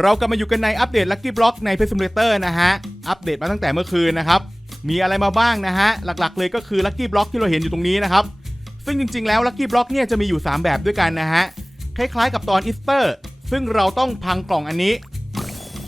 เรากลับมาอยู่กันในอัปเดต Lucky Block ใน p e s i m u l a t o r นะฮะ อัปเดตมาตั้งแต่เมื่อคืนนะครับ มีอะไรมาบ้างนะฮะ หลักๆ เลยก็คือ Lucky Block ที่เราเห็นอยู่ตรงนี้นะครับ ซึ่งจริงๆ แล้ว Lucky Block เนี่ยจะมีอยู่ 3 แบบด้วยกันนะฮะ คล้ายๆ กับตอนอีสเตอร์ ซึ่งเราต้องพังกล่องอันนี้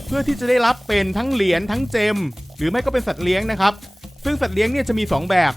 เพื่อที่จะได้รับเป็นทั้งเหรียญทั้งเจม หรือไม่ก็เป็นสัตว์เลี้ยงนะครับ ซึ่งสัตว์เลี้ยงเนี่ยจะมี 2 แบบ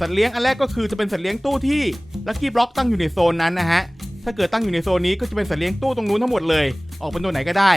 สัตว์เลี้ยงอันแรกก็คือจะเป็นสัตว์เลี้ยงตู้ที่ Lucky Block ตั้งอยู่ในโซนนั้นนะฮะ ถ้าเกิดตั้งอยู่ในโซนนี้ก็จะเป็นสัตว์เลี้ยงตู้ตรงนู้นทั้งหมดเลย ออกเป็นตัวไหนก็ได้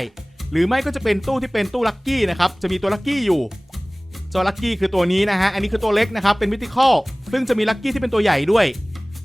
หรือไม่ก็จะเป็นตู้ที่เป็นตู้ลัคกี้นะครับจะมีตัวลัคกี้อยู่จอลัคกี้คือตัวนี้นะฮะ อันนี้คือตัวเล็กนะครับ เป็นมิติคอลซึ่งจะมีลัคกี้ที่เป็นตัวใหญ่ด้วย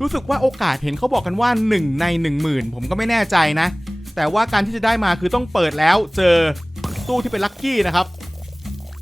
รู้สึกว่าโอกาสเห็นเขาบอกกันว่า 1 ใน 10,000 ผมก็ไม่แน่ใจนะ แต่ว่าการที่จะได้มาคือต้องเปิดแล้วเจอตู้ที่เป็นลัคกี้นะครับ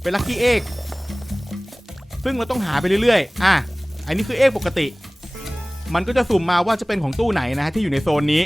เป็นลัคกี้เอกซึ่งเราต้องหาไปเรื่อยๆ อะ อันนี้คือเอกปกติ มันก็จะสุ่มมาว่าจะเป็นของตู้ไหนนะฮะที่อยู่ในโซนนี้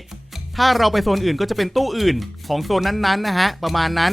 ถ้าเราไปโซนอื่นก็จะเป็นตู้อื่นของโซนนั้นๆนะฮะประมาณนั้น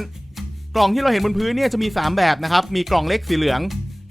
กล่องที่เราเห็นบนพื้นเนี่ยจะมี 3 แบบนะครับมีกล่องเล็กสีเหลือง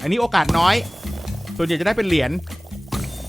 อันนี้โอกาสน้อย ส่วนใหญ่จะได้เป็นเหรียญ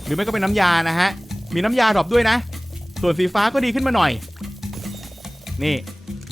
หรือไม่ก็เป็นน้ำยานะฮะมีน้ำยาดรอปด้วยนะ ส่วนสีฟ้าก็ดีขึ้นมาหน่อย นี่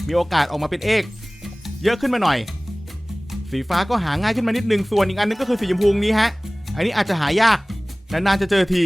มีโอกาสออกมาเป็นเอกเยอะขึ้นมาหน่อย สีฟ้าก็หาง่ายขึ้นมานิดนึงส่วนอีกอันนึงก็คือสีชมพูนี้ฮะอันนี้อาจจะหายากนานๆจะเจอที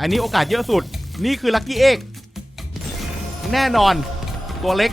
อันนี้โอกาสเยอะสุด นี่คือลัคกี้เอกแน่นอนตัวเล็ก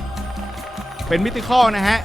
เป็นมิติคอลนะฮะ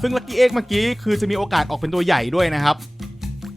ซึ่งลัคกี้เอกเมื่อกี้คือจะมีโอกาสออกเป็นตัวใหญ่ด้วยนะครับ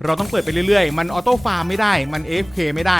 เราต้องเปิดไปเรื่อยๆ มันออโต้ฟาร์มไม่ได้ มัน AFK ไม่ได้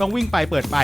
ต้องวิ่งไปเปิดไป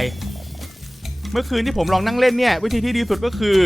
เมื่อคืนที่ผมลองนั่งเล่นเนี่ย วิธีที่ดีสุดก็คือ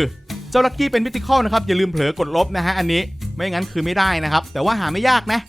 เจ้าลัคกี้เป็นมิติคอลนะครับอย่าลืมเผลอกดลบนะฮะอันนี้ไม่งั้นคือไม่ได้นะครับ แต่ว่าหาไม่ยากนะ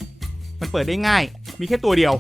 มันเปิดได้ง่าย มีแค่ตัวเดียว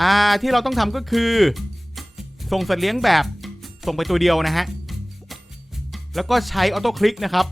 อ่าที่เราต้องทำก็คือ ส่งสัตว์เลี้ยงแบบส่งไปตัวเดียวนะฮะ แล้วก็ใช้ออโต้คลิกนะครับ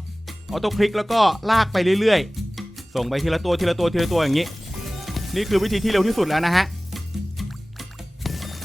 ออโต้คลิกแล้วก็ลากไปเรื่อยๆ ส่งไปทีละตัวทีละตัวทีละตัวอย่างนี้ นี่คือวิธีที่เร็วที่สุดแล้วนะฮะ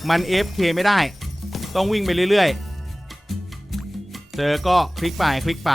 มัน FK ไม่ได้ ต้องวิ่งไปเรื่อยๆ เจอก็คลิกไปคลิกไป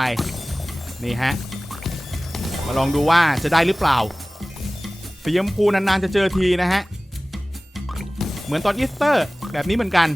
นี่ฮะ มาลองดูว่าจะได้หรือเปล่าสีชมพูนานๆจะเจอทีนะฮะ เหมือนตอนอีสเตอร์ แบบนี้เหมือนกัน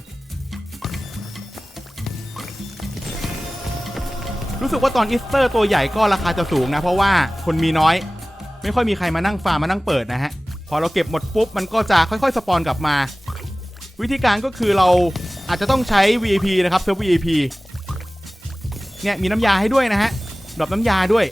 รู้สึกว่าตอนอีสเตอร์ตัวใหญ่ก็ราคาจะสูงนะ เพราะว่าคนมีน้อย ไม่ค่อยมีใครมานั่งฟาร์มมานั่งเปิดนะฮะ พอเราเก็บหมดปุ๊บมันก็จะค่อยๆ สปอนกลับมา วิธีการก็คือเราอาจจะต้องใช้ VIP นะครับเซิร์ฟ VIP เนี่ยมีน้ำยาให้ด้วยนะฮะดรอปน้ำยาด้วย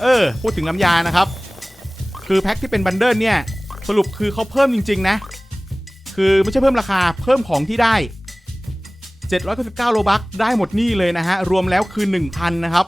เออ พูดถึงน้ำยานะครับ คือแพ็คที่เป็นบันเดิลเนี่ย สรุปคือเขาเพิ่มจริง ๆ นะ คือไม่ใช่เพิ่มราคาเพิ่มของที่ได้ 799โลบัคได้หมดนี่เลยนะฮะ รวมแล้วคือ 1,000 นะครับ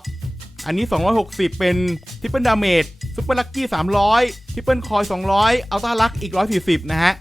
อันนี้ 260 เป็นทิปเปิลดาเมจซุปเปอร์ลักกี้ 300ทิปเปิลคอย200อัลต้าลักอีก 140 นะฮะ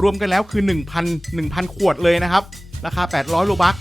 รวมกันแล้วคือ 1,000 1,000 ขวดเลยนะครับ ราคา 800โลบัค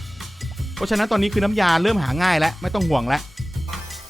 เพราะฉะนั้นตอนนี้คือน้ำยาเริ่มหาง่ายแล้ว ไม่ต้องห่วงแล้ว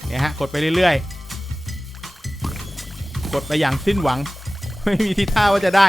เนี่ยฮะกดไปเรื่อยๆ กดไปอย่างสิ้นหวัง ไม่มีทีท่าว่าจะได้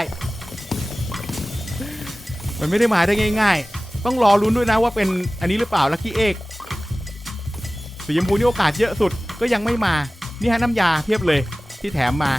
มันไม่ได้มาได้ง่าย ๆ ต้องรอลุ้นด้วยนะว่าเป็นอันนี้หรือเปล่าลัคกี้เอกสีชมพูนี่โอกาสเยอะสุดก็ยังไม่มา นี่ฮะน้ำยาเพียบเลยที่แถมมา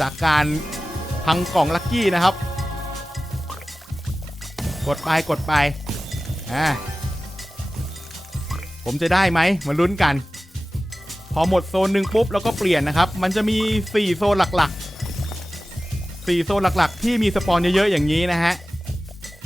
จากการพังกล่องลัคกี้นะครับ กดไปกดไปอ่าผมจะได้ไหมมาลุ้นกัน พอหมดโซนหนึ่งปุ๊บแล้วก็เปลี่ยนนะครับ มันจะมี 4 โซนหลักๆ 4โซนหลักๆ ที่มีสปอนเยอะๆอย่างนี้นะฮะ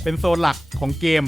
เป็นโซนหลักของเกม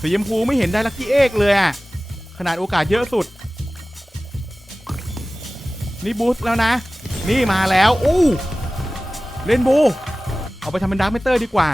สีชมพูไม่เห็นได้ลัคกี้เอกเลยอะขนาดโอกาสเยอะสุด นี่บูสต์แล้วนะ นี่มาแล้วอู้เรนบว์เอาไปทำเป็นดาร์กเมเตอร์ดีกว่า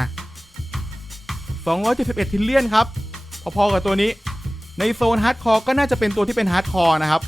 271ทิลเลียนครับ พอๆกับตัวนี้ ในโซนฮาร์ดคอร์ก็น่าจะเป็นตัวที่เป็นฮาร์ดคอร์นะครับ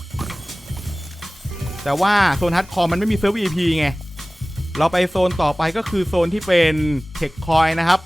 แต่ว่าโซนฮาร์ดคอร์มันไม่มีเซิร์ฟ VIP ไง เราไปโซนต่อไปก็คือโซนที่เป็นเทคคอยนะครับ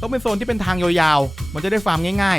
ต้องเป็นโซนที่เป็นทางยาวๆ มันจะได้ฟาร์มง่าย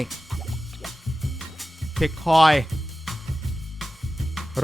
ๆ เทคคอย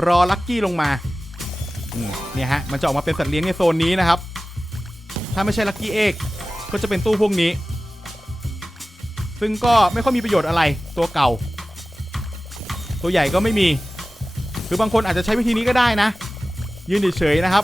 รอลัคกี้ลงมา เนี่ยฮะ มันจะออกมาเป็นสัตว์เลี้ยงในโซนนี้นะครับ ถ้าไม่ใช่ลัคกี้เอกก็จะเป็นตู้พวกนี้ ซึ่งก็ไม่ค่อยมีประโยชน์อะไร ตัวเก่า ตัวใหญ่ก็ไม่มี คือบางคนอาจจะใช้วิธีนี้ก็ได้นะ ยืนเฉยๆนะครับ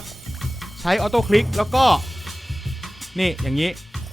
ใช้ออโต้คลิกแล้วก็ นี่อย่างนี้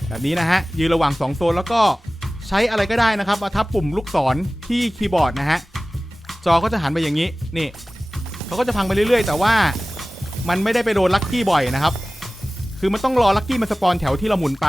แบบนี้นะฮะ ยืนระหว่าง 2 โซนแล้วก็ใช้อะไรก็ได้นะครับมาทับปุ่มลูกศรที่คีย์บอร์ดนะฮะ จอก็จะหันไปอย่างนี้ นี่เขาก็จะพังไปเรื่อยๆ แต่ว่ามันไม่ได้ไปโดนลัคกี้บ่อยนะครับ คือมันต้องรอลัคกี้มันสปอนแถวที่เราหมุนไป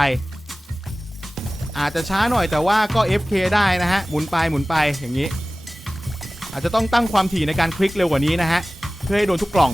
อาจจะช้าหน่อยแต่ว่าก็ FK ได้นะฮะ หมุนไปหมุนไปอย่างนี้ อาจจะต้องตั้งความถี่ในการคลิกเร็วกว่านี้นะฮะ เพื่อให้โดนทุกกล่อง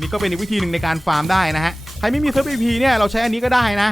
นี่ก็เป็นอีกวิธีหนึ่งในการฟาร์มได้นะฮะ ใครไม่มีเซิร์ฟ PVP เนี่ยเราใช้อันนี้ก็ได้นะ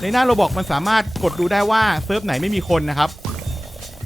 ในหน้าโราบอกมันสามารถกดดูได้ว่าเซิร์ฟไหนไม่มีคนนะครับ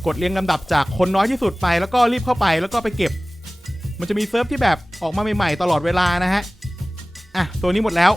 กดเรียงลำดับจากคนน้อยที่สุดไป แล้วก็รีบเข้าไปแล้วก็ไปเก็บ มันจะมีเซิร์ฟที่แบบออกมาใหม่ๆตลอดเวลานะฮะ อะตัวนี้หมดแล้ว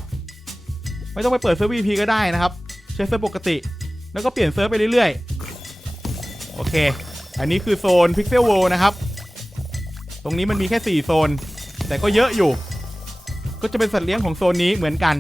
ไม่ต้องไปเปิดเซิร์ฟ PVP ก็ได้นะครับ ใช้เซิร์ฟปกติ แล้วก็เปลี่ยนเซิร์ฟไปเรื่อยๆ โอเค อันนี้คือโซน Pixel World นะครับ ตรงนี้มันมีแค่ 4 โซน แต่ก็เยอะอยู่ ก็จะเป็นสัตว์เลี้ยงของโซนนี้เหมือนกัน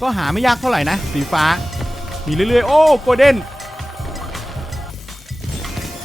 ก็หาไม่ยากเท่าไหร่นะ สีฟ้า มีเรื่อยๆ โอ้โกลเด้น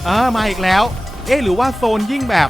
เออมาอีกแล้ว เอ๊ะหรือว่าโซนยิ่งแบบ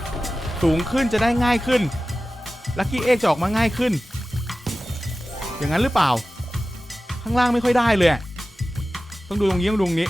สูงขึ้นจะได้ง่ายขึ้น ลัคกี้เอ็กจะออกมาง่ายขึ้น อย่างนั้นหรือเปล่า ข้างล่างไม่ค่อยได้เลย ต้องดูตรงนี้ต้องดูตรงนี้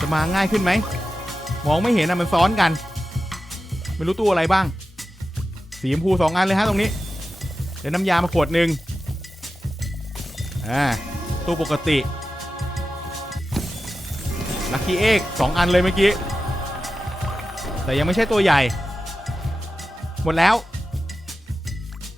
จะมาง่ายขึ้นไหมมองไม่เห็นนะมันซ้อนกัน ไม่รู้ตัวอะไรบ้าง สีชมพูสองอันเลยฮะตรงนี้เดี๋ยวน้ำยามาขวดหนึ่งอ่าตู้ปกติลัคกี้เอ็กสองอันเลยเมื่อกี้ แต่ยังไม่ใช่ตัวใหญ่ หมดแล้ว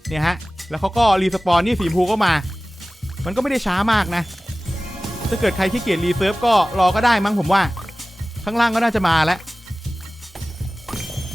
เนี่ยฮะ แล้วเขาก็รีสปอนนี่สีชมพูก็มา มันก็ไม่ได้ช้ามากนะ ถ้าเกิดใครขี้เกียจรีเซิร์ฟก็รอก็ได้มั้งผมว่า ข้างล่างก็น่าจะมาแล้ว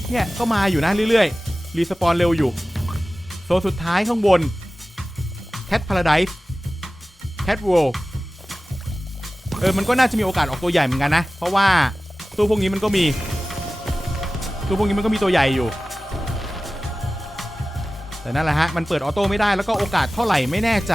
เนี่ยก็มาอยู่นะเรื่อยๆ รีสปอนเร็วอยู่ โซนสุดท้ายข้างบน Cat Paradise Cat World เออ มันก็น่าจะมีโอกาสออกตัวใหญ่เหมือนกันนะ เพราะว่าตู้พวกนี้มันก็มีตู้พวกนี้มันก็มีตัวใหญ่อยู่ แต่นั่นแหละฮะ มันเปิดออโต้ไม่ได้แล้วก็โอกาสเท่าไหร่ไม่แน่ใจ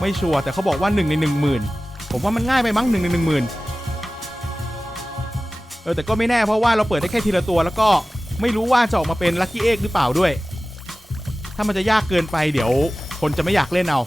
ไม่ชัวร์แต่เขาบอกว่า 1 ใน 1 0,000 ผมว่ามันง่ายไปมั้ง1ใน1 0,000เออแต่ก็ไม่แน่เพราะว่าเราเปิดได้แค่ทีละตัว แล้วก็ไม่รู้ว่าจะออกมาเป็นลัคกี้เอ็กหรือเปล่าด้วย ถ้ามันจะยากเกินไปเดี๋ยวคนจะไม่อยากเล่นเอา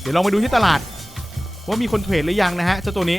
เดี๋ยวลองไปดูที่ตลาด ว่ามีคนเทรดหรือยังนะฮะเจ้าตัวนี้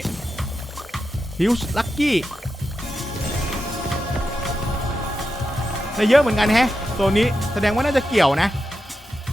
Huge Lucky ได้เยอะเหมือนกันแฮะ ตัวนี้แสดงว่าน่าจะเกี่ยวนะ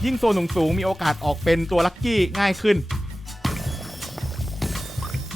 ยิ่งโซนสูงๆมีโอกาสออกเป็นตัวลัคกี้ง่ายขึ้น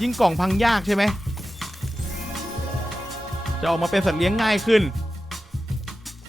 ยิ่งกล่องพังยากใช่ไหมจะออกมาเป็นสัตว์เลี้ยงง่ายขึ้น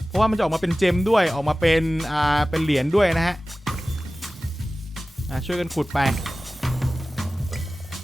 เพราะว่ามันจะออกมาเป็นเจมด้วยออกมาเป็นอ่าเป็นเหรียญด้วยนะฮะอ่าช่วยกันขุดไป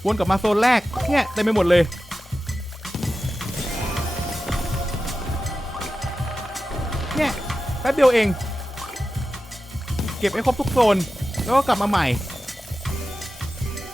วนกลับมาโซนแรกเนี่ยเต็มไปหมดเลย เนี่ยแป๊บเดียวเอง เก็บให้ครบทุกโซน แล้วก็กลับมาใหม่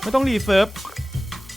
ไม่ต้องรีเซิร์ฟ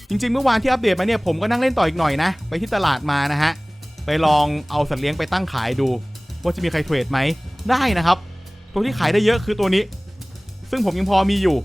จริงๆ เมื่อวานที่อัปเดตมาเนี่ยผมก็นั่งเล่นต่ออีกหน่อยนะ ไปที่ตลาดมานะฮะ ไปลองเอาสัตว์เลี้ยงไปตั้งขายดู ว่าจะมีใครเทรดไหม ได้นะครับ ตัวที่ขายได้เยอะคือตัวนี้ ซึ่งผมยังพอมีอยู่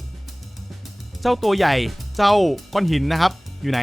เจ้าตัวใหญ่เจ้าก้อนหินนะครับ อยู่ไหน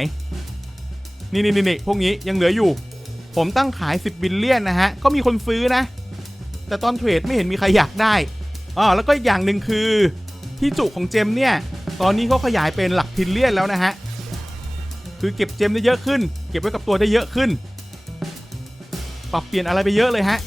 นี่นี่นี่พวกนี้ยังเหลืออยู่ ผมตั้งขาย 10บิลเลียนนะฮะ ก็มีคนซื้อนะ แต่ตอนเทรดไม่เห็นมีใครอยากได้ อ๋อแล้วก็อีกอย่างหนึ่งคือที่จุของเจมเนี่ย ตอนนี้เขาขยายเป็นหลักทิลเลียนแล้วนะฮะ คือเก็บเจมได้เยอะขึ้น เก็บไว้กับตัวได้เยอะขึ้น ปรับเปลี่ยนอะไรไปเยอะเลยฮะ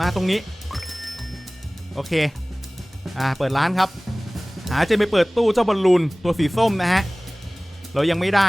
มาตรงนี้ โอเค อ่า เปิดร้านครับ หาเจมไปเปิดตู้เจ้าบอลลูนตัวสีส้มนะฮะ เรายังไม่ได้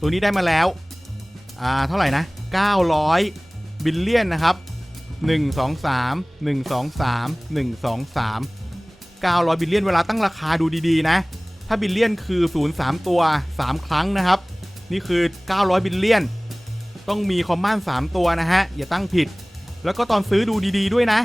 ตัวนี้ได้มาแล้ว อ่า เท่าไหร่นะ 900 บิลเลียนนะครับ 1 2 3 1 2 3 1 2 3 900 บิลเลียนเวลาตั้งราคาดูดีๆ นะ ถ้าบิลเลียนคือ 0 3 ตัว 3 ครั้งนะครับ นี่คือ 900 บิลเลียน ต้องมีคอมมานด์3ตัวนะฮะ อย่าตั้งผิด แล้วก็ตอนซื้อดูดีๆด้วยนะ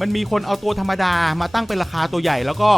มันมีคนเอาตัวธรรมดามาตั้งเป็นราคาตัวใหญ่ แล้วก็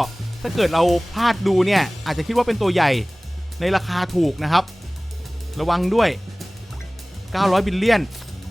ถ้าเกิดเราพลาดดูเนี่ย อาจจะคิดว่าเป็นตัวใหญ่ในราคาถูกนะครับ ระวังด้วย 900 บิลเลียน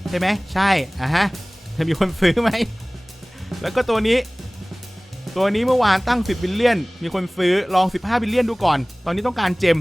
ใช่ไหมใช่อะฮะ จะมีคนซื้อไหม แล้วก็ตัวนี้ ตัวนี้เมื่อวานตั้ง 10บิลเลียน มีคนซื้อลอง 15บิลเลียนดูก่อน ตอนนี้ต้องการเจม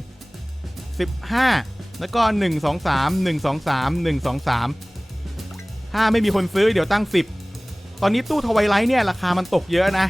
15 แล้วก็ 1 2 3 1 2 3 1 2 3 ถ้าไม่มีคนซื้อเดี๋ยวตั้ง 10 ตอนนี้ตู้ทวายไลท์เนี่ยราคามันตกเยอะนะ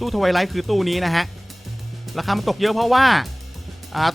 ตู้ทวายไลท์คือตู้นี้นะฮะ ราคามันตกเยอะเพราะว่า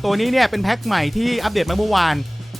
ตัวนี้เนี่ยเป็นแพ็คใหม่ที่อัปเดตมาเมื่อวาน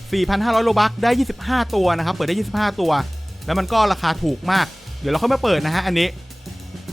4,500 โลบัคได้ 25 ตัวนะครับ เปิดได้ 25 ตัว แล้วมันก็ราคาถูกมาก เดี๋ยวเราค่อยมาเปิดนะฮะอันนี้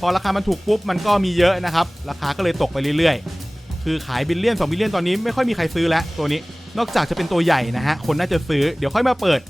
พอราคามันถูกปุ๊บมันก็มีเยอะนะครับ ราคาก็เลยตกไปเรื่อยๆ คือขายบิลเลียน2บิลเลียนตอนนี้ไม่ค่อยมีใครซื้อแล้วตัวนี้ นอกจากจะเป็นตัวใหญ่นะฮะคนน่าจะซื้อเดี๋ยวค่อยมาเปิด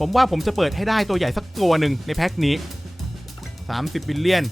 ผมว่าผมจะเปิดให้ได้ตัวใหญ่สักตัวหนึ่งในแพ็คนี้ 30บิลเลียน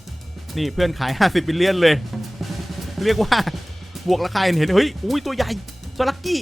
นี่เพื่อนขาย 50บิลเลียนเลย เรียกว่าบวกราคาเห็นเฮ้ยอุ้ยตัวใหญ่ตัวลักกี้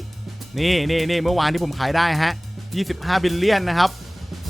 นี่นี่นี่เมื่อวานที่ผมขายได้ฮะ25บิลเลียนนะครับ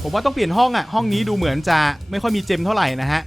ผมว่าต้องเปลี่ยนห้องอะห้องนี้ดูเหมือนจะไม่ค่อยมีเจมเท่าไหร่นะฮะ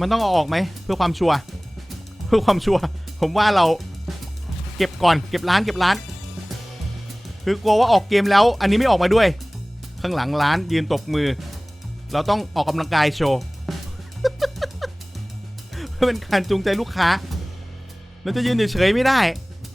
มันต้องเอาออกไหมเพื่อความชัวร์เพื่อความชัวร์ผมว่าเราเก็บก่อนเก็บร้านเก็บร้าน คือกลัวว่าออกเกมแล้ว อันนี้ไม่ออกมาด้วย ข้างหลังร้านยืนตบมือ เราต้องออกกำลังกายโชว์เพื่อเป็นการจูงใจลูกค้า เราจะยืนเฉยๆไม่ได้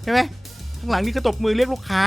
ใช่ไหมข้างหลังนี่ก็ตบมือเรียกลูกค้า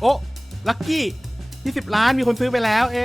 โอ้ ลัคกี้ 20 ล้านมีคนซื้อไปแล้ว เอ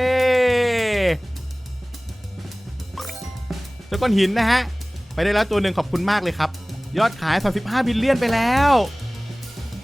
เจ้าก้อนหินนะฮะ ไปได้แล้วตัวหนึ่งขอบคุณมากเลยครับ ยอดขาย 35 บิลเลียนไปแล้ว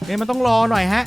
เนี่ยมันต้องรอหน่อยฮะ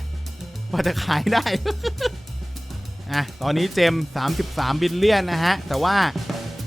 กว่าจะขายได้ อะ ตอนนี้เจม 33 บิลเลียนนะฮะ แต่ว่า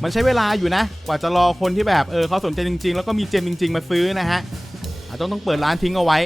มันใช้เวลาอยู่นะ กว่าจะรอคนที่แบบ เออเขาสนใจจริง ๆ แล้วก็มีเจมจริง ๆ มาซื้อนะฮะอาจต้องต้องเปิดร้านทิ้งเอาไว้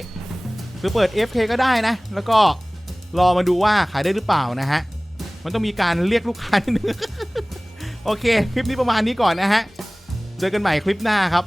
หรือเปิด FK ก็ได้นะ แล้วก็ รอมาดูว่าขายได้หรือเปล่านะฮะ มันต้องมีการเรียกลูกค้านิดนึง โอเค คลิปนี้ประมาณนี้ก่อนนะฮะ เจอกันใหม่คลิปหน้าครับ